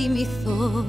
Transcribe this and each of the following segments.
θυμηθώ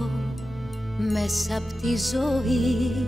μέσα απ' τη ζωή.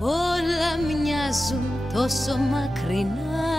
Όλα μοιάζουν τόσο μακρινά.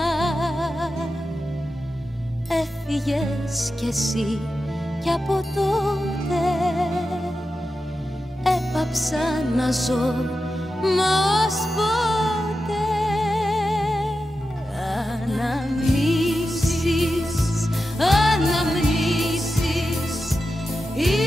Έφυγες κι εσύ κι από τότε. Έπαψα να ζω μα ως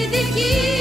η δική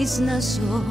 χωρίς να ζω.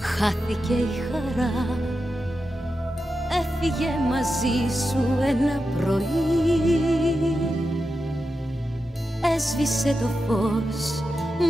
Χάθηκε η χαρά. Έφυγε μαζί σου ένα πρωί. Έσβησε το φως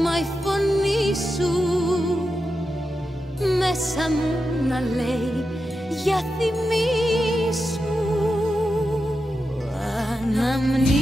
Μα η φωνή σου Μέσα μου να λέει Για θυμίσου Αναμνήσεις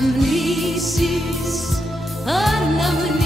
αναμνήσεις, αναμνήσεις.